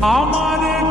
আমারে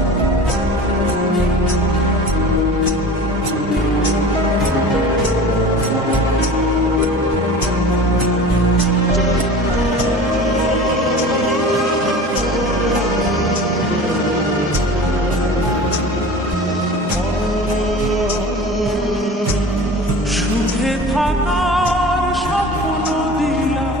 সুখে থাকার স্বপ্ন দিলাম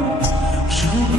সুখ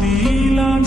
দিলাম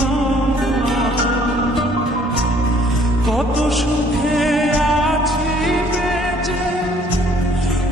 কত সুখে আছি বেঁচে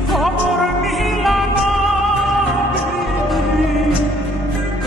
খবর নিলাম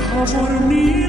খবর নিলাম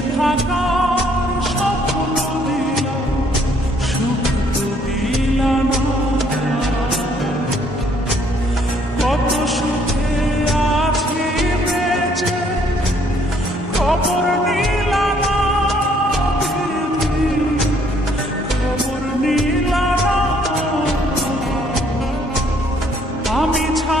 I'm in time.